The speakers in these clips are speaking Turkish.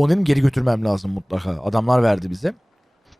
Onu dedim geri götürmem lazım mutlaka. Adamlar verdi bize.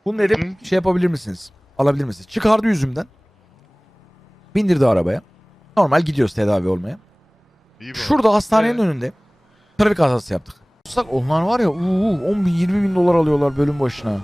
Bunu dedim şey yapabilir misiniz? Alabilir misiniz? Çıkardı yüzümden. Bindirdi arabaya. Normal gidiyoruz tedavi olmaya. İyi. Şurada hastanenin Ee? önünde trafik kazası yaptık. Tutsak onlar var ya uuu 10 bin 20 bin dolar alıyorlar bölüm başına.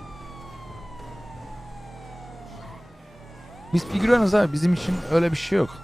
Biz figüranız abi bizim için öyle bir şey yok.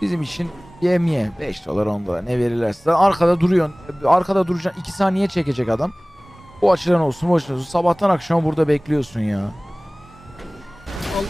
Bizim için yemye 5 dolar 10 dolar ne verirlerse. Arkada duruyorsun. Arkada duracaksın 2 saniye çekecek adam. Bu açıdan olsun bu açıdan olsun. Sabahtan akşama burada bekliyorsun ya.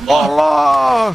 Allah. Allah!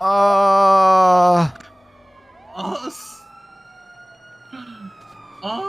Ah! As. Aa.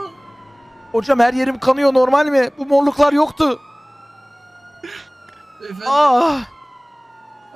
Hocam her yerim kanıyor normal mi? Bu morluklar yoktu. Efendim Ah!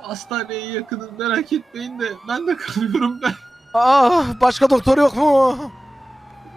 Hastaneye yakınım merak etmeyin de ben de kalıyorum ben. Ah! Başka doktor yok mu?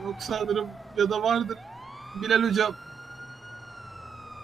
Yok sanırım ya da vardır. Bilal hocam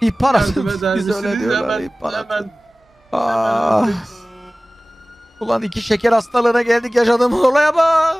İhbar atın. Biz öyle diyorlar. Hemen, ihbar hemen, Ah! hemen. Ulan iki şeker hastalığına geldik yaşadığımız olaya bak.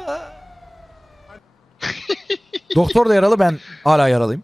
doktor da yaralı ben hala yaralıyım.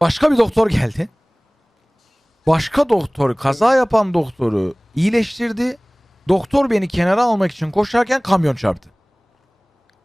Başka bir doktor geldi. Başka doktor kaza yapan doktoru iyileştirdi. Doktor beni kenara almak için koşarken kamyon çarptı.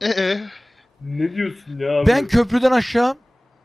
Ee, Ne diyorsun ya abi? Ben köprüden aşağı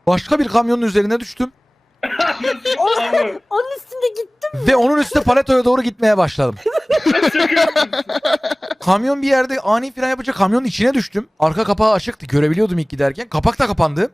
başka bir kamyonun üzerine düştüm Abi, Onun üstünde git. ve onun üstüne paletoya doğru gitmeye başladım. Kamyon bir yerde ani fren yapınca kamyonun içine düştüm. Arka kapağı açıktı. Görebiliyordum ilk giderken. Kapak da kapandı.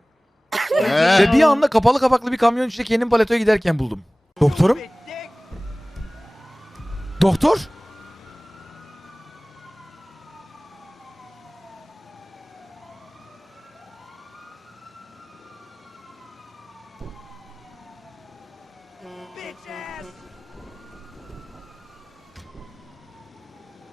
he. Ve bir anda kapalı kapaklı bir kamyon içinde kendim paletoya giderken buldum. Doktorum? Doktor?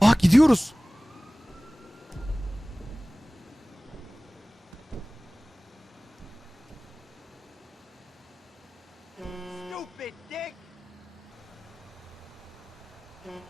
Ah gidiyoruz. Stupid dick!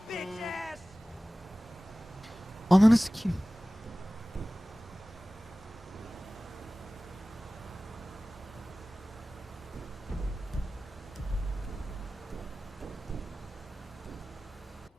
Bitch ass! Ananı sikeyim.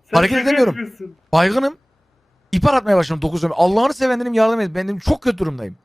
Sen Hareket edemiyorum. yapıyorsun. Baygınım. İpar atmaya başladım 9 dönüm. Allah'ını seven dedim yardım edin. Ben dedim çok kötü durumdayım.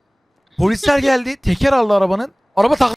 Polisler geldi. Teker aldı arabanın. Araba tak